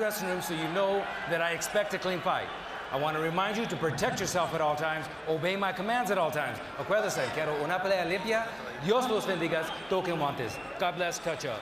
dressing room so you know that I expect a clean fight. I want to remind you to protect yourself at all times, obey my commands at all times. Acuérdese, quiero una pelea limpia. Dios los bendiga. Toquen guantes. God bless. Touch up.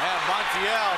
And Montiel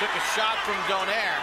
took a shot from Donaire.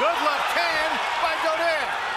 Good left hand by Donaire.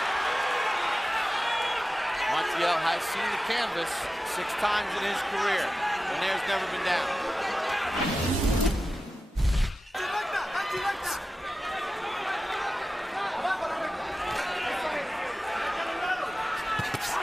Montiel has seen the canvas six times in his career. and there's never been down.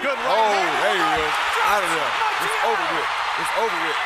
Good right Oh, hand. there you go. Out of there. It's over with. It's over with.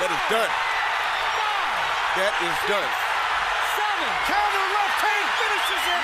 That is done. That is done. Seven. Counter left hand finishes it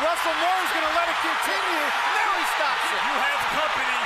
Russell Mora's going to let it continue. Now he stops it. You have company.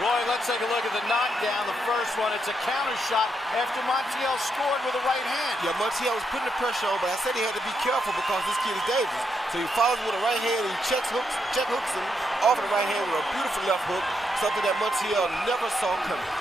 Roy, let's take a look at the knockdown. The first one, it's a counter shot after Montiel scored with a right hand. Yeah, Montiel was putting the pressure on, but I said he had to be careful because this kid is dangerous. So he follows with a right hand and he checks hooks, check hooks him off of the right hand with a beautiful left hook, something that Montiel never saw coming.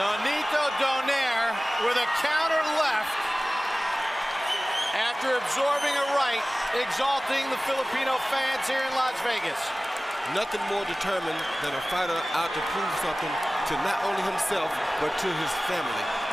Nonito Donaire with a counter left after absorbing a right, exalting the Filipino fans here in Las Vegas. Nothing more determined than a fighter out to prove something to not only himself, but to his family.